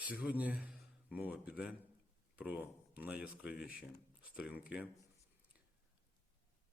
Сьогодні мова піде про найяскравіші сторінки,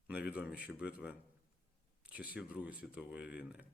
найвідоміші битви часів Другої світової війни.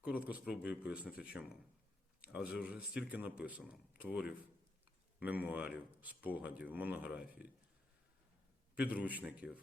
Коротко спробую пояснити чому. Адже вже стільки написано творів, мемуарів, спогадів, монографій, підручників,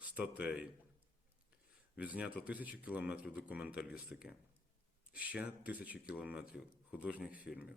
статей. Відзнято тисячі кілометрів документалістики, ще тисячі кілометрів художніх фільмів.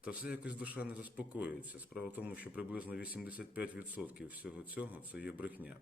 Та все якось душа не заспокоюється. Справа в тому, що приблизно 85% всього цього це є брехня.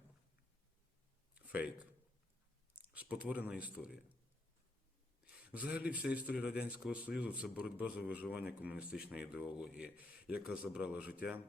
Фейк. Спотворена історія. Взагалі, вся історія Радянського Союзу це боротьба за виживання комуністичної ідеології, яка забрала життя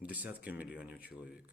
десятки мільйонів чоловік.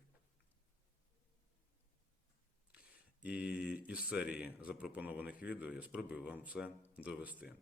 І із серії запропонованих відео я спробую вам це довести.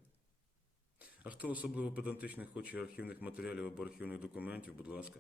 А хто особливо педантичних хоче архівних матеріалів або архівних документів, будь ласка,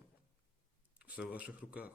все в ваших руках.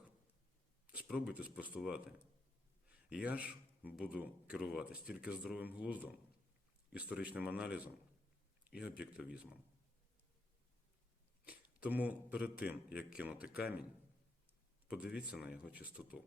Спробуйте спростувати. Я ж буду керуватись тільки здоровим глуздом, історичним аналізом і об'єктивізмом. Тому перед тим, як кинути камінь, подивіться на його чистоту.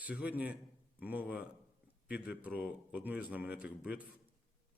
Сьогодні мова піде про одну із знаменитих битв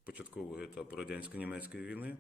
початкового етапу радянсько-німецької війни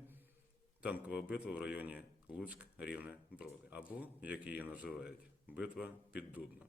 танкова битва в районі Луцьк, Рівне, Броди, або, як її називають, битва під Дубно.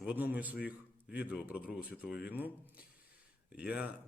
В одному із своїх відео про Другу світову війну я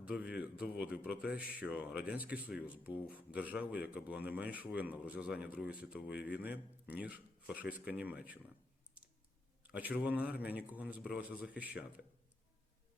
доводив про те, що Радянський Союз був державою, яка була не менш винна в розв'язанні Другої світової війни, ніж фашистська Німеччина. А Червона армія нікого не збиралася захищати.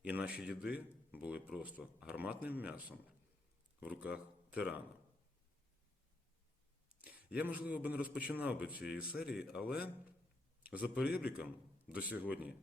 І наші діди були просто гарматним м'ясом в руках тирана. Я, можливо, би не розпочинав би цієї серії, але за перебріком до сьогодні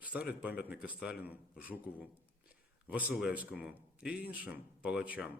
ставлять пам'ятники Сталіну, Жукову, Василевському і іншим палачам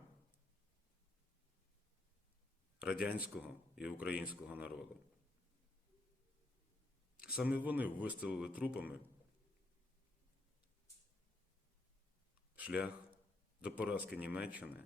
радянського і українського народу. Саме вони вистелили трупами шлях до поразки Німеччини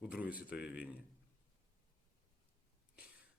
у Другій світовій війні.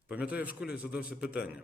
Пам'ятаю, в школі задався питанням,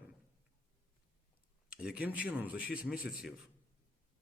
яким чином за 6 місяців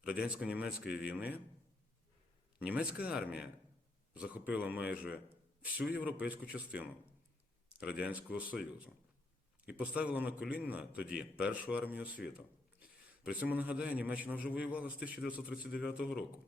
радянсько-німецької війни німецька армія захопила майже всю європейську частину Радянського Союзу і поставила на коліна тоді першу армію світу. При цьому нагадаю, Німеччина вже воювала з 1939 року.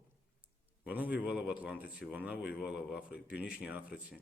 Вона воювала в Атлантиці, вона воювала в Афри... Північній Африці.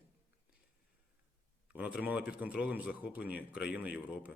Вона тримала під контролем захоплені країни Європи.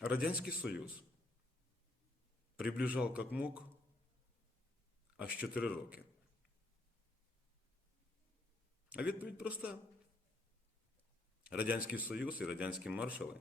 Радянський Союз приближав як мог аж 4 роки. А відповідь проста. Радянський Союз і радянські маршали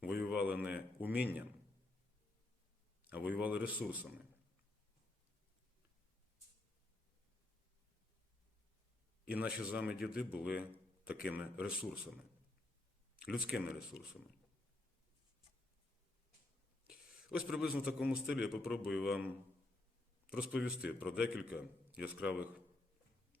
воювали не умінням, а воювали ресурсами. І наші з вами діди були такими ресурсами, людськими ресурсами. Ось приблизно в такому стилі я попробую вам розповісти про декілька яскравих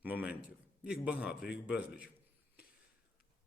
моментів. Їх багато, їх безліч.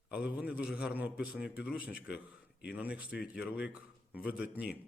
Але вони дуже гарно описані в підручничках, і на них стоїть ярлик видатні.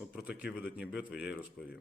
От про такі видатні битви я і розповім.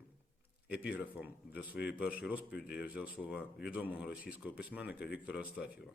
Епіграфом для своєї першої розповіді я взяв слова відомого російського письменника Віктора Астафєва.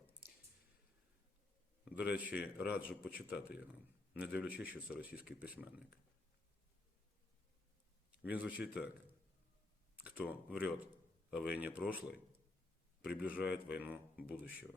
До речі, раджу почитати його, не дивлячись, що це російський письменник. Він звучить так. Кто врет о войне прошлой, приближает войну будущего.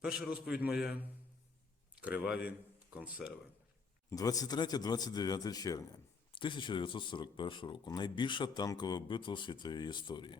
Перша розповідь моя криваві консерви. 23-29 червня 1941 року. Найбільша танкова битва у світовій історії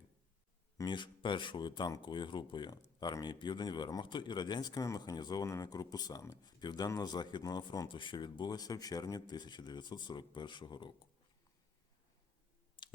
між першою танковою групою армії Південь Вермахту і радянськими механізованими корпусами Південно-Західного фронту, що відбулося в червні 1941 року.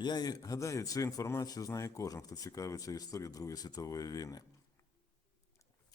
Я гадаю, цю інформацію знає кожен, хто цікавиться історією Другої світової війни.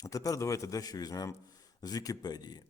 А тепер давайте дещо візьмемо з Вікіпедії.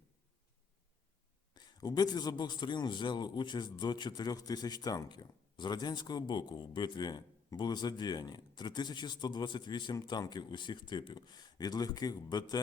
У битві з обох сторін взяло участь до 4 тисяч танків. З радянського боку в битві були задіяні 3128 танків усіх типів, від легких БТ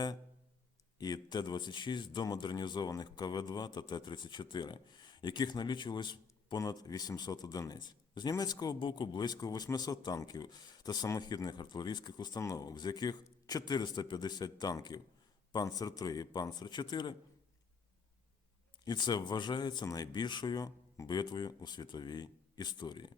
і Т-26 до модернізованих КВ-2 та Т-34, яких налічувалось понад 800 одиниць. З німецького боку близько 800 танків та самохідних артилерійських установок, з яких 450 танків Панцер-3 і Панцер-4 і це вважається найбільшою битвою у світовій історії.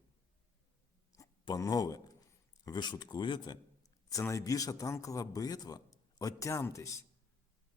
Панове, ви шуткуєте? Це найбільша танкова битва? Отямтесь!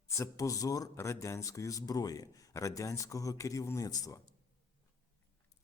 Це позор радянської зброї, радянського керівництва.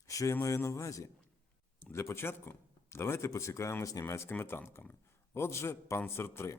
Що я маю на увазі? Для початку давайте поцікавимось німецькими танками. Отже, Панцер 3,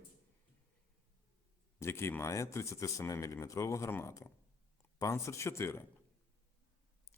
який має 37-мм гармату. Панцер 4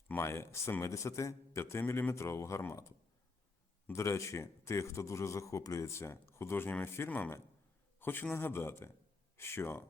має 75-мм гармату. До речі, тих, хто дуже захоплюється художніми фільмами, хочу нагадати, що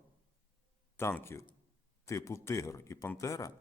танків типу Тигр і Пантера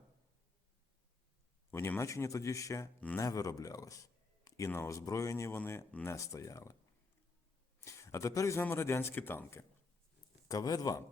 в Німеччині тоді ще не вироблялось, і на озброєнні вони не стояли. А тепер візьмемо радянські танки. КВ-2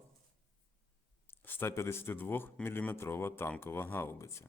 152 мм танкова гаубиця.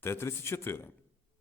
Т-34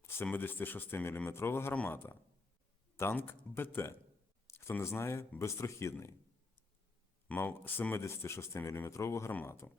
76 мм гармата. Танк БТ. Хто не знає, безстрохідний. Мав 76 мм гармату.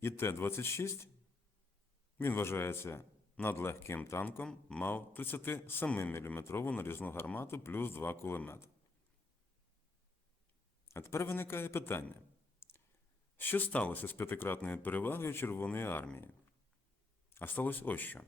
І Т-26 він вважається надлегким танком, мав 37 мм нарізну гармату плюс 2 кулемети. А тепер виникає питання. Що сталося з п'ятикратною перевагою Червоної армії? А сталося ось що.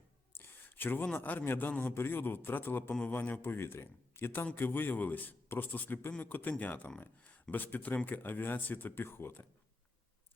Червона армія даного періоду втратила панування в повітрі, і танки виявились просто сліпими котенятами, без підтримки авіації та піхоти.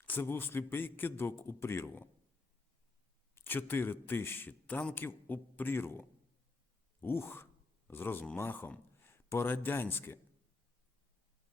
Це був сліпий кидок у прірву. Чотири тисячі танків у прірву. Ух, з розмахом. По-радянськи.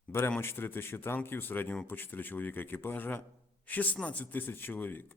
Беремо 4 тисячі танків, в середньому по 4 чоловіка екіпажа, 16 тисяч чоловік.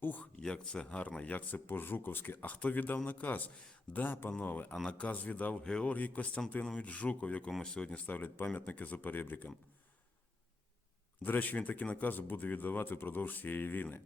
Ух, як це гарно, як це по-жуковськи. А хто віддав наказ? Да, панове, а наказ віддав Георгій Костянтинович Жуков, якому сьогодні ставлять пам'ятники за перебріком. До речі, він такі накази буде віддавати впродовж цієї війни.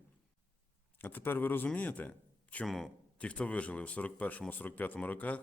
А тепер ви розумієте, чому ті, хто вижили в 41-45 роках,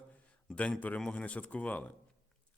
День перемоги не святкували,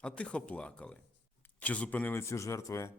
а тихо плакали. Чи зупинили ці жертви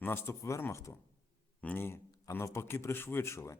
наступ Вермахту? Ні, а навпаки пришвидшили.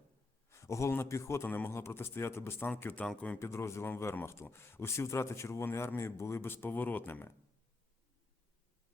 Оголена піхота не могла протистояти без танків танковим підрозділам Вермахту. Усі втрати Червоної армії були безповоротними.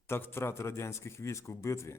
Так втрати радянських військ у битві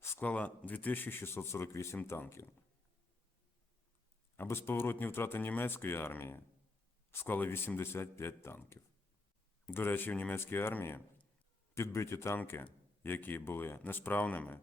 склала 2648 танків. А безповоротні втрати німецької армії склали 85 танків. До речі, в німецькій армії підбиті танки, які були несправними,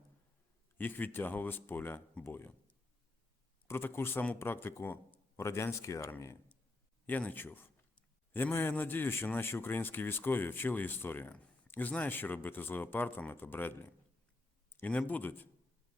їх відтягували з поля бою. Про таку ж саму практику в радянській армії я не чув. Я маю надію, що наші українські військові вчили історію і знають, що робити з леопардами та Бредлі, і не будуть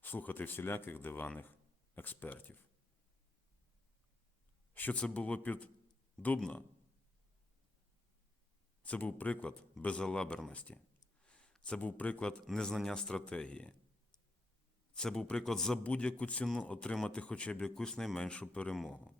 слухати всіляких диваних експертів. Що це було під Дубно? Це був приклад безалаберності. Це був приклад незнання стратегії. Це був приклад за будь-яку ціну отримати хоча б якусь найменшу перемогу.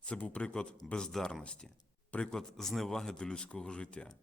Це був приклад бездарності, приклад зневаги до людського життя,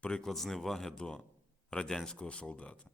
приклад зневаги до радянського солдата.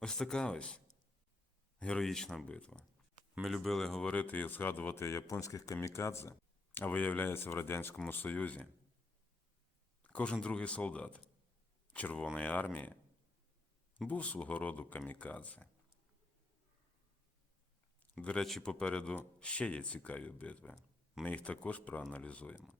Ось така ось героїчна битва. Ми любили говорити і згадувати японських камікадзе, а виявляється в Радянському Союзі. Кожен другий солдат Червоної армії був свого роду камікадзе. До речі, попереду ще є цікаві битви. Ми їх також проаналізуємо.